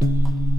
Thank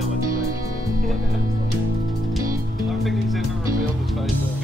how much you actually. I don't think he's ever revealed his face.